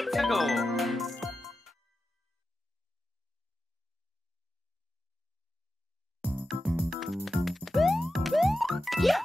Let's go. Yeah.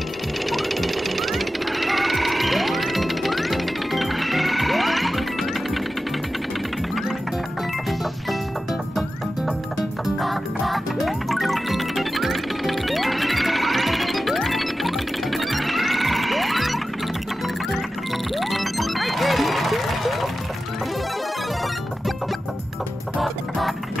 Pop, pop, pop.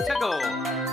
Let's go.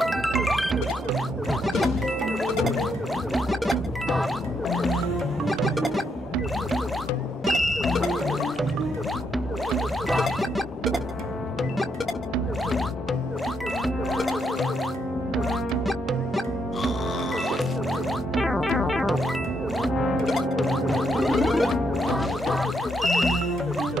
Thank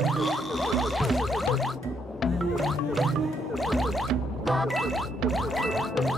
you.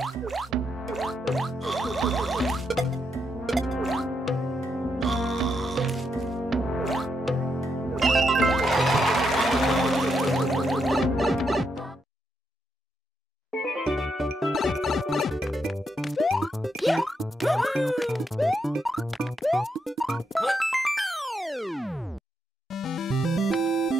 What?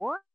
Let's,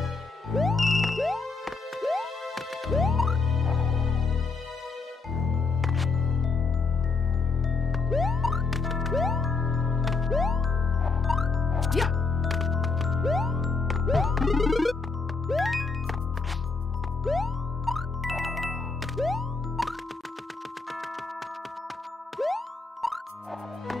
Oh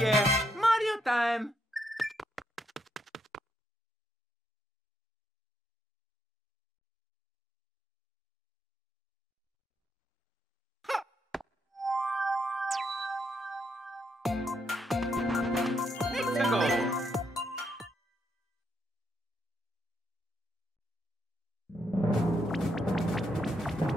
yeah,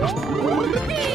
Sim.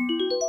Música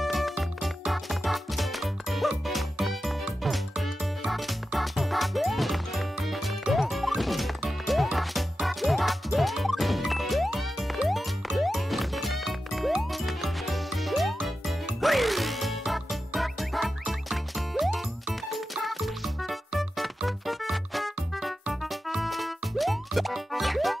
Oh